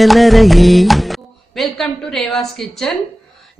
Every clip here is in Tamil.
சமையலறையே வெல்கம் டு ரேவாஸ் கிச்சன்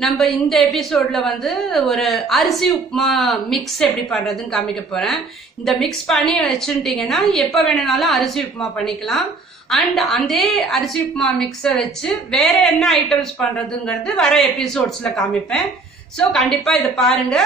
நம்ம இந்த எபிசோட்ல வந்து ஒரு அரிசி உப்புமா மிக்ஸ் எப்படி பண்றதுன்னு காமிக்க போறேன். இந்த மிக்ஸ் பண்ணி வச்சுட்டீங்கன்னா எப்ப வேணும்னாலும் அரிசி உப்புமா பண்ணிக்கலாம். அண்ட் அதே அரிசி உப்புமா மிக்ஸை வச்சு வேற என்ன ஐட்டம்ஸ் பண்றதுங்கிறது வர எபிசோட்ஸ்ல காமிப்பேன். ஸோ கண்டிப்பா இதை பாருங்க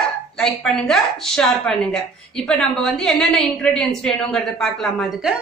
லைக் பண்ணுங்க ஷேர் பண்ணுங்க. இப்போ நம்ம வந்து என்னென்ன இன்க்ரீடியன்ஸ் வேணுங்கிறத பார்க்கலாமா அதுக்கு?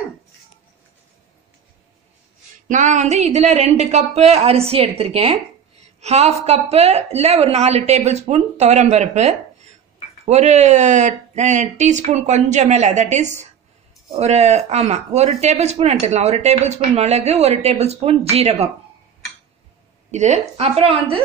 நான் வந்து இதில் ரெண்டு கப்பு அரிசி எடுத்திருக்கேன். ஹாஃப் கப்பு இல்லை ஒரு நாலு டேபிள் ஸ்பூன் துவரம்பருப்பு. ஒரு டீஸ்பூன் கொஞ்சம் மேலே தட் இஸ் ஒரு ஆமாம் ஒரு டேபிள் ஸ்பூன் எடுத்துக்கலாம். ஒரு டேபிள் ஸ்பூன் மிளகு ஒரு டேபிள் ஸ்பூன் ஜீரகம். இது அப்புறம் வந்து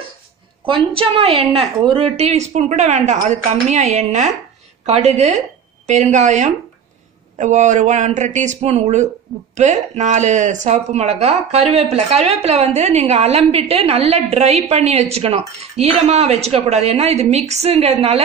கொஞ்சமாக எண்ணெய் ஒரு டீஸ்பூன் கூட வேண்டாம். அது கம்மியாக எண்ணெய் கடுகு பெருங்காயம் ஒரு ஒன்றரை டீஸ்பூன் உளு உப்பு நாலு சிவப்பு மிளகா கருவேப்பிலை. கருவேப்பிலை வந்து நீங்கள் அலம்பிட்டு நல்லா ட்ரை பண்ணி வச்சுக்கணும். ஈரமாக வச்சுக்கக்கூடாது ஏன்னா இது மிக்ஸுங்கிறதுனால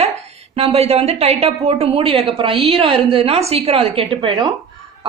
நம்ம இதை வந்து டைட்டாக போட்டு மூடி வைக்க போகிறோம் ஈரம் இருந்ததுன்னா சீக்கிரம் அது கெட்டு போயிடும்.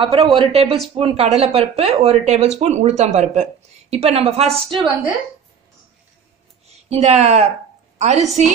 அப்புறம் ஒரு டேபிள் ஸ்பூன் கடலைப்பருப்பு ஒரு டேபிள் ஸ்பூன் உளுத்தம்பருப்பு. இப்போ நம்ம ஃபஸ்ட்டு வந்து இந்த அரிசி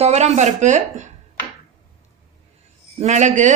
துவரம் பருப்பு மிளகு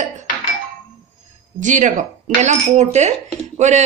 ஜீரகம். இதெல்லாம் போட்டு ஒரு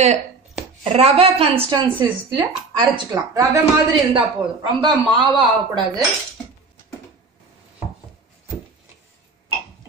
ரவை கன்சிஸ்டன்சிஸில் அரைச்சிக்கலாம். ரவை மாதிரி இருந்தால் போதும். ரொம்ப மாவாக ஆகக்கூடாது.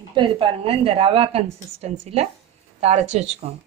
இப்போ இது பாருங்கள் இந்த ரவா கன்சிஸ்டன்சியில் அரைச்சி வச்சுக்கோங்க.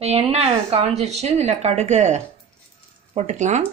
இப்போ எண்ணெய் காஞ்சிச்சு இதில் கடுகு போட்டுக்கலாம்.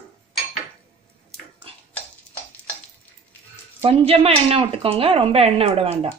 கொஞ்சமாக எண்ணெய் விட்டுக்கோங்க. ரொம்ப எண்ணெய் விட வேண்டாம்.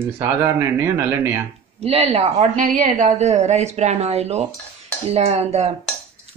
இது சாதாரண எண்ணெயா நல்லெண்ணெயா இல்லை இல்லை. ஆர்டினரியாக ஏதாவது ரைஸ் பிரான் ஆயிலோ இல்லை அந்த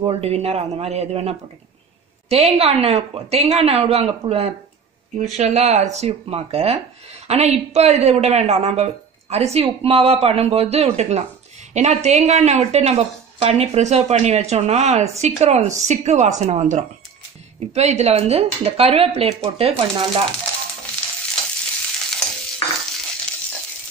கோல்டு வின்னர் அந்த மாதிரி எது வேணால் போட்டுக்கலாம். தேங்காய் எண்ணெய் தேங்காய் எண்ணெய் விடுவாங்க. யூஸ்வலாக அரிசி உப்புமாக்கு. ஆனால் இப்போ இது விட வேண்டாம். நம்ம அரிசி உப்புமாவாக பண்ணும்போது விட்டுக்கலாம். ஏன்னா தேங்காய் எண்ணெய் விட்டு நம்ம பண்ணி ப்ரிசர்வ் பண்ணி வச்சோம்னா சீக்கிரம் சிக்கு வாசனை வந்துடும் இப்போ இதில் வந்து இந்த கருவேப்பிலையை போட்டு கொஞ்சம் நல்லா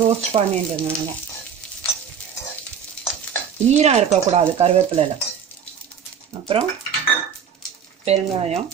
ரோஸ்ட் பண்ணிட்டுருந்தாங்க ஈரம் இருக்கக்கூடாது கருவேப்பிலையில். அப்புறம் பெருங்காயம்.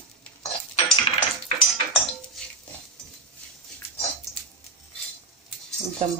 உளுத்தம்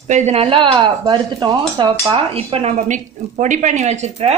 இப்போ இது நல்லா வறுத்துட்டோம் சவப்பா. இப்போ நம்ம மிக் பொடி பண்ணி வச்சுருக்கிற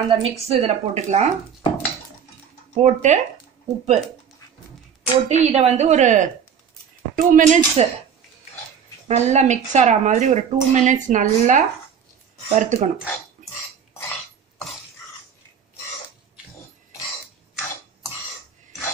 அந்த மிக்ஸ் இதில் போட்டுக்கலாம். போட்டு உப்பு. போட்டு இதை வந்து ஒரு டூ மினிட்ஸு நல்லா மிக்ஸ் ஆகிற மாதிரி ஒரு டூ மினிட்ஸ் நல்லா வறுத்துக்கணும்.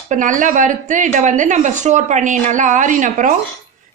இப்போ நல்லா வறுத்து இதை வந்து நம்ம ஸ்டோர் பண்ணி நல்லா ஆறின அப்புறம்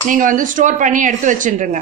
நீங்கள் வந்து ஸ்டோர் பண்ணி எடுத்து வச்சுட்டுருங்க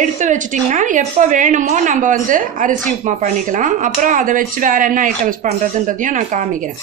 எடுத்து வச்சிட்டிங்கன்னா எப்போ வேணுமோ நம்ம வந்து அரிசி உப்புமா பண்ணிக்கலாம். அப்புறம் அதை வச்சு வேறு என்ன ஐட்டம்ஸ் பண்ணுறதுன்றதையும் நான் காமிக்கிறேன்.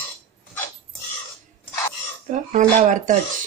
நல்லா வறுத்தாச்சு.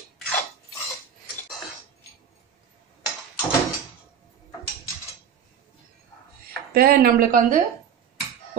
இப்போ நம்மளுக்கு வந்து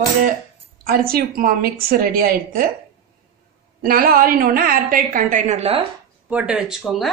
ஒரு அரிசி உப்புமா மிக்ஸ் ரெடி ஆகிடுது இதனால் ஆறினோன்னா ஏர்டைட் கண்டெய்னரில் போட்டு வச்சுக்கோங்க.